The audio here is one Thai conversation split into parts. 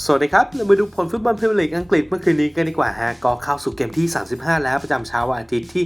สวัสดีครับ เรามาดูผลฟุตบอลพรีเมียร์ลีกอังกฤษเมื่อคืนนี้กันดีกว่าฮะก็เข้าสู่เกมที่ 35 แล้วประจำเช้าวันอาทิตย์ที่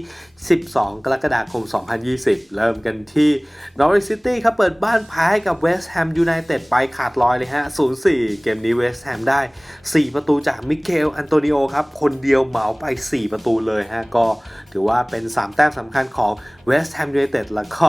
12 กรกฎาคม 2020 เริ่มกันที่ Norwich City ครับเปิดบ้านแพ้ให้กับ West Ham United ไปขาดลอยเลยฮะ 0-4 เกมนี้ West Ham ได้ 4 ประตูจากมิเกลอันโตนิโอครับ คนเดียวเหมาไป 4 ประตูเลยฮะ ก็ถือว่าเป็น 3 แต้มสำคัญของ West Ham United แล้วก็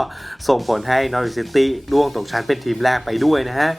ส่งผลให้ Norwich City ล่วงตกชั้นเป็นทีมแรกไปด้วยนะฮะ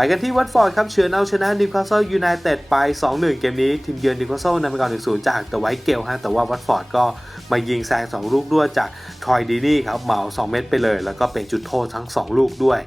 ไปกันที่วัตฟอร์ดครับเฉือนเอาชนะนิวคาสเซิลยูไนเต็ดไป 2-1 เกมนี้ ทีมเยือนนิวคาสเซิลนำไปก่อน1-0 จากแต่ไวท์เกลฮะแต่ว่าวัตฟอร์ดก็มายิงแซง 2 ลูกด้วยจากทรอยดีนี่ครับเหมา 2 เม็ดไปเลย แล้วก็เป็นจุดโทษทั้ง 2 ลูกด้วย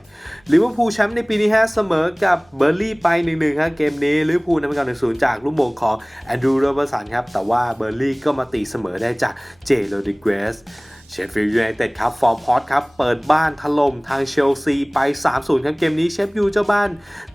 ลิเวอร์พูลแชมป์ในปีนี้ฮะเสมอกับเบอร์ลี่ไป 1-1ฮะเกมนี้ลิเวอร์พูลนำไปก่อน1-0 จากลูกโมงของแอนดรูว์โรเบอร์สันครับแต่ว่าเบอร์ลี่ก็มาตีเสมอได้จากเจโรดิเกรส เชฟฟิลด์ยูไนเต็ดครับฟอร์พอตครับเปิดบ้านถล่มทางเชลซีไป 3-0ครับเกมนี้เชฟยูเจ้าบ้าน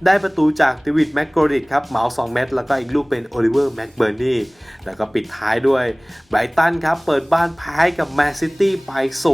ได้ประตูจากเดวิดแม็กโกริดครับเหมา 2 เม็ดแล้วก็อีกลูกเป็นโอลิเวอร์แม็กเบอร์นี่แล้วก็ปิดท้ายด้วยไบรตันครับเปิดบ้านแพ้กับแมนซิตี้ไป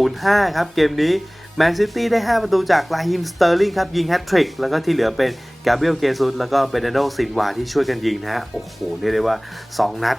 0-5 ครับเกมนี้แมนซิตี้ได้ 5 ประตูจากลาฮิมสเตอร์ลิงครับยิงแฮตทริกแล้วก็ที่เหลือเป็นกาเบรียลเกซุสแล้วก็เบรนโดซินวาที่ช่วยกันยิงนะฮะโอ้โหเรียกได้ว่า 2 นัด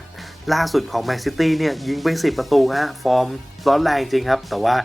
ล่าสุดของแมนซิตี้เนี่ยยิงไป 10 ประตูฮะฟอร์มร้อนแรงจริงครับ แต่ว่า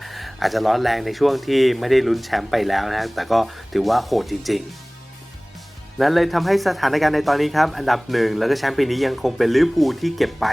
อาจจะร้อนแรงในช่วงที่ไม่ได้ลุ้นแชมป์ไปแล้วนะแต่ก็ถือว่าโหดจริง ๆ นั่นเลยทำให้สถานการณ์ในตอนนี้ครับ อันดับหนึ่งแล้วก็แชมป์ปีนี้ยังคงเป็นลิเวอร์พูลที่เก็บไป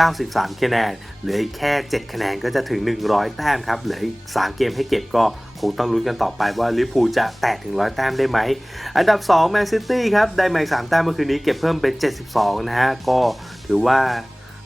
93 คะแนน เหลืออีกแค่ 7 คะแนนก็จะถึง 100 แต้มครับ เหลืออีก 3 เกมให้เก็บก็คงต้องลุ้นกันต่อไปว่าลิพูจะแตะถึง 100 แต้มได้ไหม อันดับ2แมนซิตี้ครับ ได้มาอีก3แต้มเมื่อคืนนี้เก็บเพิ่มเป็น 72 นะฮะ ก็ถือว่า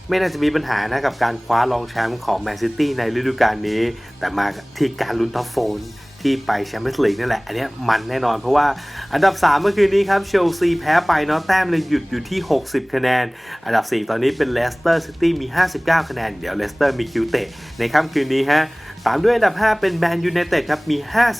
ไม่น่าจะมีปัญหานะกับการคว้ารองแชมป์ของแมนซิตี้ในฤดูกาลนี้ แต่มาที่การลุ้นท็อปโฟน ที่ไปแชมเปี้ยนส์ลีกนั่นแหละ อันนี้มันแน่นอนเพราะว่าอันดับ 3 เมื่อคืนนี้ครับเชลซีแพ้ไปเนาะแต้มเลยหยุดอยู่ที่ 60 คะแนน อันดับ 4 ตอนนี้เป็นเลสเตอร์ซิตี้มี 59 คะแนน เดี๋ยวเลสเตอร์มีคิวเตะในค่ำคืนนี้ฮะตามด้วยอันดับ 5 เป็นแมนยูไนเต็ดครับมี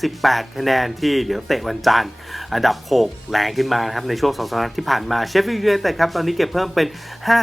58 คะแนนที่เดี๋ยวเตะวันจันทร์ อันดับ 6แรงขึ้นมาครับในช่วง2สัปดาห์ที่ผ่านมาเชฟฟิลด์ยูไนเต็ดครับตอนนี้เก็บเพิ่มเป็น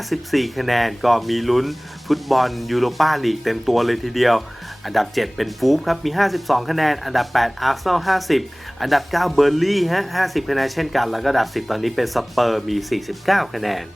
54 คะแนนก็มีลุ้นฟุตบอลยูโรปาลีกเต็มตัวเลยทีเดียว อันดับ 7 เป็นฟูฟครับมี 52 คะแนน อันดับ 8 อาร์เซนอล 50 อันดับ 9 เบอร์ลี่ฮะ 50 คะแนนเช่นกัน แล้วก็อันดับ 10 ตอนนี้เป็นสเปอร์มี 49 คะแนน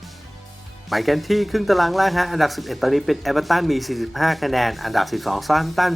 ไปกันที่ครึ่งตารางล่างฮะ อันดับ 11 ตอนนี้เป็นเอเวอร์ตันมี 45 คะแนน อันดับ 12 ซาร์ตัน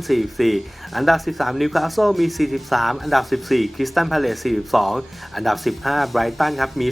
44 อันดับ 13 นิวคาสเซิลมี 43 อันดับ 14 คริสตันพาเลส 42 อันดับ 15 ไบรตันครับ มี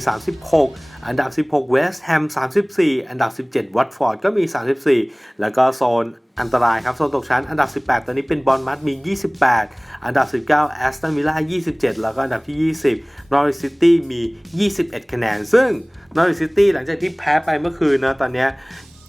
36 อันดับ 16 เวสต์แฮม 34 อันดับ 17 วัตฟอร์ด ก็มี 34 แล้วก็โซน อันตรายครับโซนตกชั้นอันดับ 18 ตอนนี้เป็นบอลมัดมี 28 อันดับ 19แอสตันวิลล่า27 แล้วก็อันดับที่ 20นอริซิตี้มี 21 คะแนน ซึ่งนอริซิตี้หลังจากที่แพ้ไปเมื่อคืนนะตอนนี้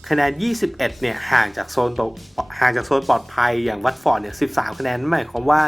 คะแนน 21 เนี่ยห่างจากโซนตกห่างจากโซนปลอดภัยอย่างวัตฟอร์ดเนี่ย 13 คะแนนนั่นหมายความว่า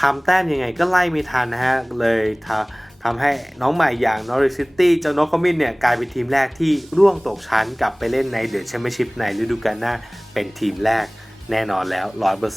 ทำแต้มยังไงก็ไล่ไม่ทันนะฮะเลยทำ ทำให้น้องใหม่อย่างนอริซิตี้เจ้านกคอมมินเนี่ยกลายเป็นทีมแรกที่ร่วงตกชั้นกลับไปเล่นในเดอะแชมเปี้ยนชิพในฤดูกาลหน้าเป็นทีมแรกแน่นอนแล้ว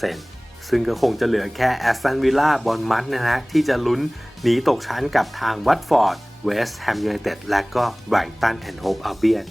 100%ซึ่งก็คงจะเหลือแค่แอสตันวิลล่าบอลมัดนะฮะที่จะลุ้นหนีตกชั้นกับทางวัตฟอร์ดเวสต์แฮมยูไนเต็ดและก็ไบรตันแอนด์โฮปอัลเบียน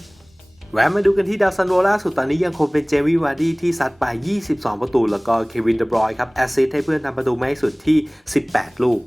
แวะมาดูกันที่ดาวซันโวล่าสุดตอนนี้ยังคงเป็นเจมี่วาร์ดี้ที่ซัดไป 22 ประตู แล้วก็เควินเดบรอยครับแอสซิสให้เพื่อนทำประตูมาให้สุดที่ 18 ลูก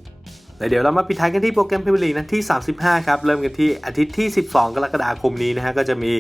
แล้วเดี๋ยวเรามาปิดท้ายกันที่โปรแกรมพรีเมียร์ลีกนัดที่ 35 ครับ เริ่มกันที่อาทิตย์ที่ 12 กรกฎาคมนี้นะฮะ ก็จะมี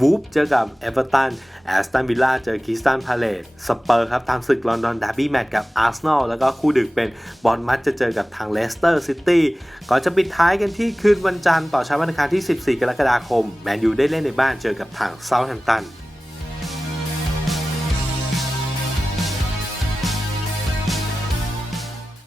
วูฟเจอกับเอเวอร์ตันแอสตันวิลล่าเจอคิสตันพาเลตสเปอร์ครับทำศึกลอนดอนดาร์บี้แมตช์กับอาร์เซนอลแล้วก็คู่ดึกเป็นบอลมัดจะเจอกับทางเลสเตอร์ซิตี้ก่อนจะปิดท้ายกันที่คืนวันจันทร์ต่อเช้าวันอังคารที่ 14 กรกฎาคมแมนยูได้เล่นในบ้านเจอกับทางเซาท์แฮมป์ตัน